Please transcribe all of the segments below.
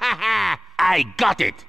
I got it!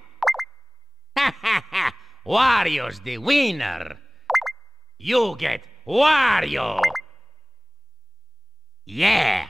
Wario's the winner! You get Wario! Yeah!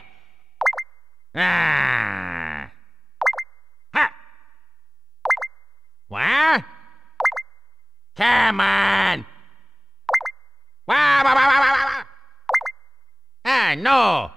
Ah! Ha! What? Come on! Wah, wah, wah, wah, wah. Ah, no!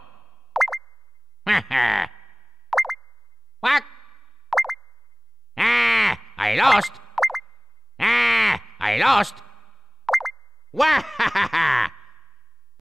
what? I lost! Ah, I lost! Wah!